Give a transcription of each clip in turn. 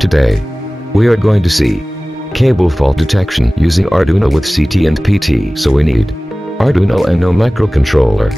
Today, we are going to see cable fault detection using Arduino with CT and PT. So we need Arduino Uno microcontroller,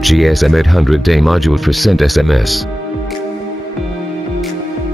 GSM 800A module for send SMS,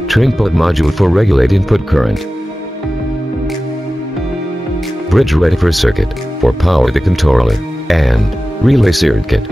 Trimpot module for regulate input current, bridge rectifier circuit for power the controller, and relay circuit.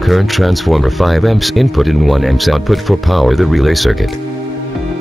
Current transformer 5 amps input and 1 amps output for power the relay circuit.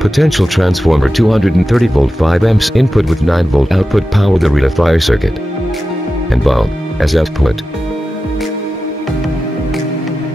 Potential transformer 230 volt 5 amps input with 9 volt output power the rectifier circuit. And bulb as output.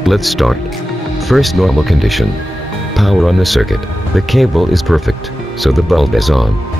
Let's start. First normal condition. Power on the circuit. The cable is perfect, so the bulb is on.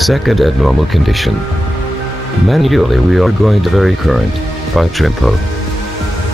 Second at normal condition. Manually we are going to vary current by Trimpot.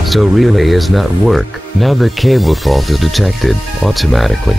So relay is not work. Now the cable fault is detected automatically.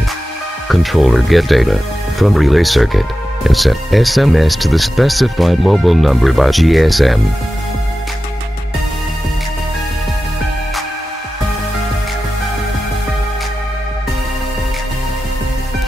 Controller get data from relay circuit and send SMS to the specified mobile number by GSM.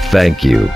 Thank you.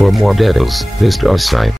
For more details, visit our site.